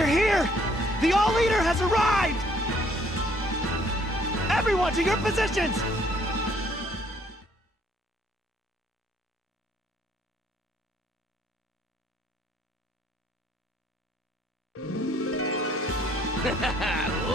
They're here! The All-Leader has arrived! Everyone to your positions!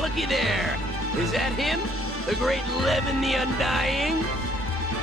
Looky there! Is that him? The great Levin the Undying?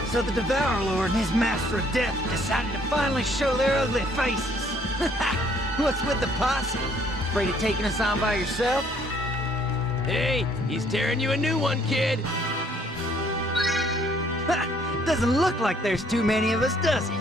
So the Devour Lord and his Master of Death decided to finally show their ugly faces. What's with the posse? Afraid of taking us on by yourself? Hey, he's tearing you a new one, kid. Doesn't look like there's too many of us, does it?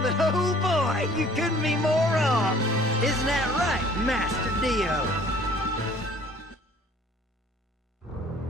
But oh boy, you couldn't be more wrong. Isn't that right, Master Dio?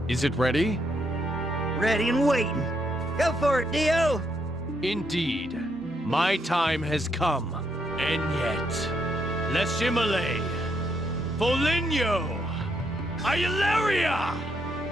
Is it ready? Ready and waiting. Go for it, Dio! Indeed. My time has come. And yet... Leshimile! Foligno! Iolaria!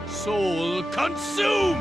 Soul consume!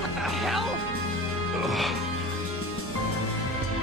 What the hell?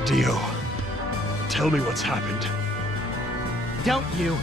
Dio, tell me what's happened. Don't you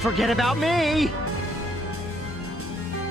forget about me!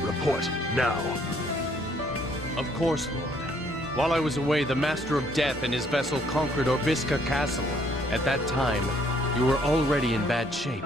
Report now. Of course, Lord. While I was away, the Master of Death and his vessel conquered Orbiska Castle. At that time, you were already in bad shape,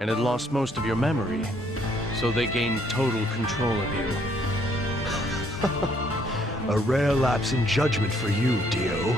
and had lost most of your memory. So they gained total control of you. A rare lapse in judgment for you, Dio.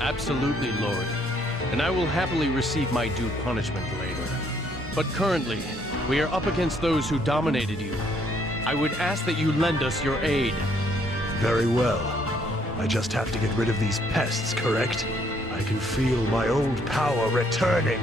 Absolutely, Lord. And I will happily receive my due punishment later. But currently, we are up against those who dominated you. I would ask that you lend us your aid. Very well. I just have to get rid of these pests, correct? I can feel my old power returning.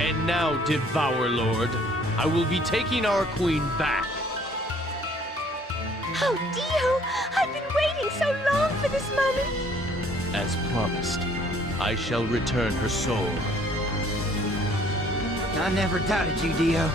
And now, Devour Lord, I will be taking our queen back. Oh, Dio! I've been waiting so long for this moment! As promised, I shall return her soul. I never doubted you, Dio.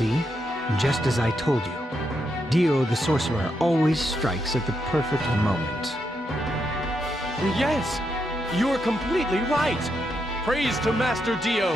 See? Just as I told you. Dio the Sorcerer always strikes at the perfect moment. Yes, you're completely right. Praise to Master Dio.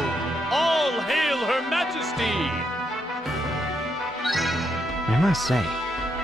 All hail Her Majesty! I must say,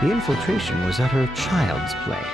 the infiltration was utter child's play.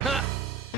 Ha!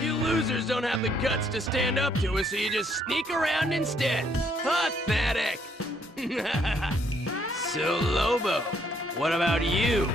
You losers don't have the guts to stand up to us, so you just sneak around instead. Pathetic! so, Lobo, what about you?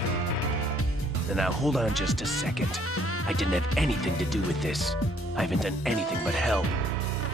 Now hold on just a second. I didn't have anything to do with this. I haven't done anything but help.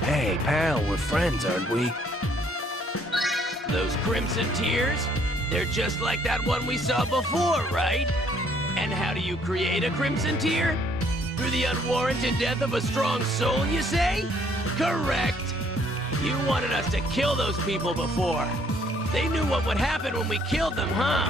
Hey, pal, we're friends, aren't we? Those Crimson Tears? They're just like that one we saw before, right? And how do you create a Crimson Tear? Through the unwarranted death of a strong soul, you say? Correct! You wanted us to kill those people before. They knew what would happen when we killed them, huh?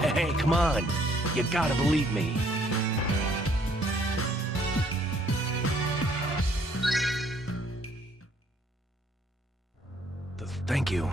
Hey, come on. You gotta believe me. Thank you.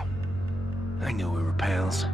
I knew we were pals.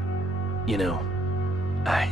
You know, I...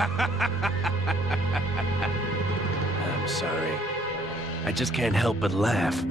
I'm sorry. I just can't help but laugh.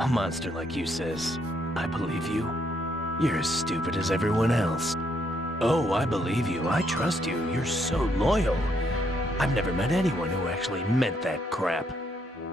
A monster like you says, I believe you. You're as stupid as everyone else. Oh, I believe you. I trust you. You're so loyal. I've never met anyone who actually meant that crap.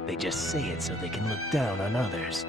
They just say it so they can look down on others.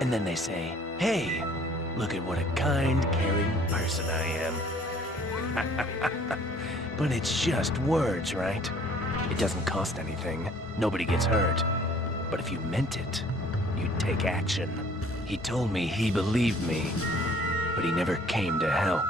And then they say, hey, look at what a kind, caring person I am. but it's just words, right? It doesn't cost anything. Nobody gets hurt. But if you meant it, you'd take action. He told me he believed me, but he never came to help.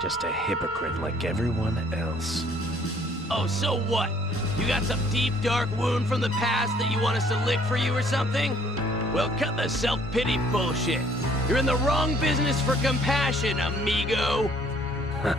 Just a hypocrite like everyone else. Oh, so what? You got some deep, dark wound from the past that you want us to lick for you or something? Well, cut the self-pity bullshit. You're in the wrong business for compassion, amigo.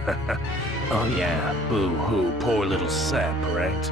oh yeah, boo-hoo, poor little sap, right?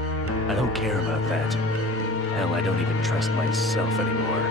I don't care about that. Hell, I don't even trust myself anymore.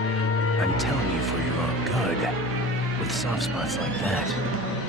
I'm telling you for your own good. With soft spots like that,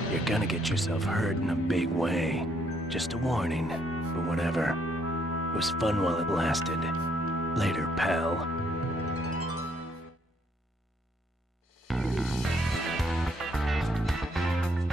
you're gonna get yourself hurt in a big way. Just a warning, but whatever. It was fun while it lasted. Later, pal.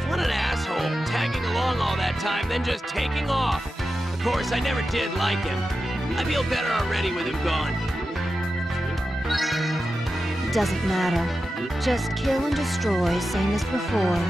What an asshole, tagging along all that time, then just taking off. Of course, I never did like him. I feel better already with him gone. Doesn't matter. Just kill and destroy, same as before.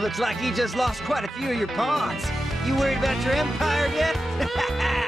Looks like you just lost quite a few of your pawns. You worried about your empire yet?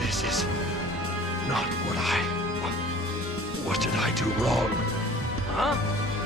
This is not what I... What did I do wrong? Huh?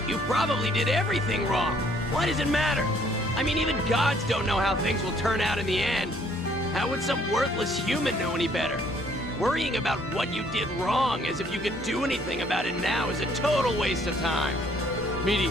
You probably did everything wrong. Why does it matter? I mean, even gods don't know how things will turn out in the end. How would some worthless human know any better? Worrying about what you did wrong as if you could do anything about it now is a total waste of time. Meaty,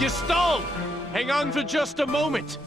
Gaston! Hang on for just a moment.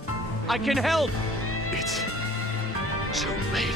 I can help. It's too late.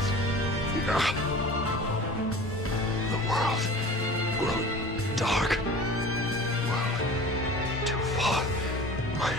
The world grown dark. World too far. My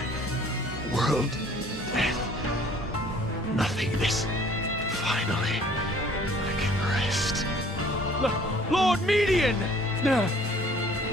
world dead. Nothingness. Finally, I can rest. L- Lord Median! Nah.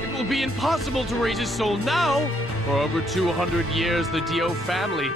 It will be impossible to raise his soul now. For over 200 years, the Dio family.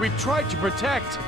We've tried to protect.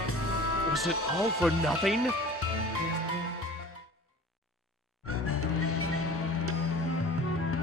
Was it all for nothing?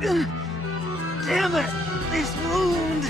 Damn it! This wound!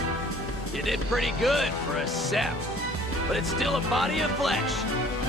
You did pretty good for a Seth. But it's still a body of flesh.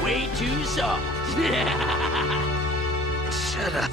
Way too soft. Shut up.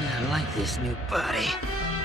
I like this new body.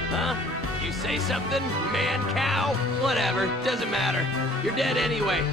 huh? You say something? Man, cow? Whatever. Doesn't matter. You're dead anyway.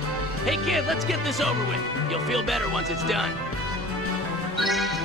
Hey kid, let's get this over with. You'll feel better once it's done.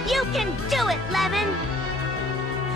You can do it, Lemon!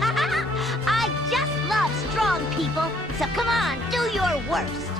I just love strong people, so come on, do your worst.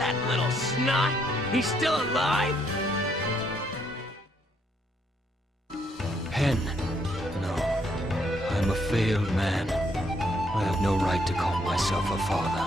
That little snot? He's still alive? Pen. No. I'm a failed man. I have no right to call myself a father.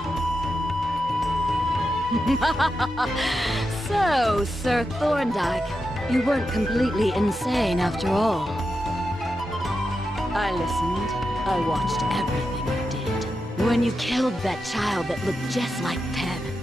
So, Sir Thorndyke, you weren't completely insane after all. I listened. I watched everything you did. When you killed that child that looked just like Penn.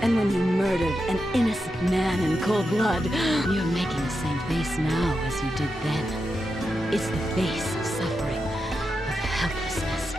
And when you murdered an innocent man in cold blood, you're making the same face now as you did then. It's the face of suffering, of helplessness.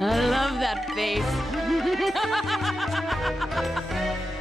I love that face.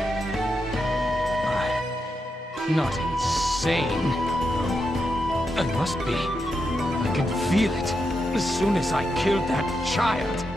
Not insane. No. I must be. I can feel it. As soon as I killed that child.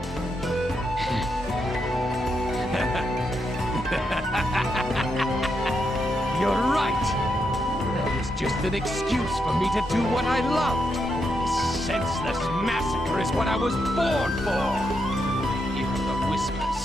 Just an excuse for me to do what I love. This senseless massacre is what I was born for. I Hear the whispers,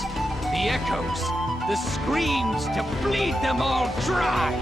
the echoes, the screams to bleed them all dry.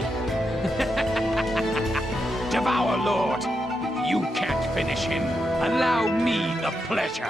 Devour, Lord. If you can't finish him, allow me the pleasure.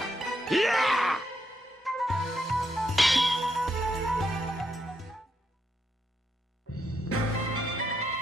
Yeah!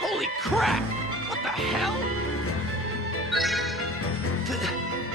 Holy crap! What the?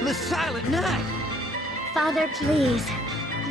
The Silent Night! Father, please,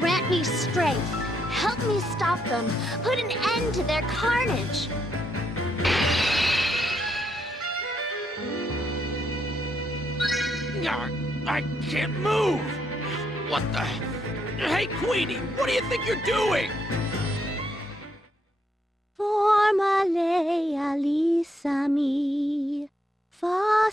grant me strength. Help me stop them. Put an end to their carnage. I can't move! What the... Hey, Queenie, what do you think you're doing?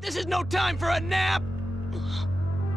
This is no time for a nap!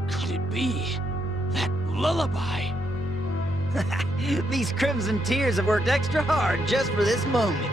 Could it be? That lullaby? These crimson tears have worked extra hard just for this moment.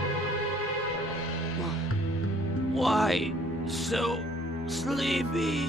Why so sleepy.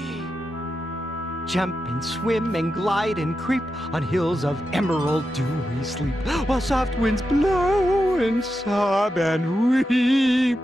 Jump and swim and glide and creep on hills of emerald dew we sleep, while soft winds blow and sob and weep.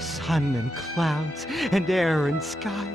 Sun and clouds and air and sky,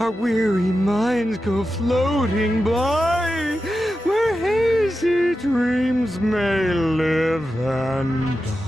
our weary minds go floating by, where hazy dreams may live and die.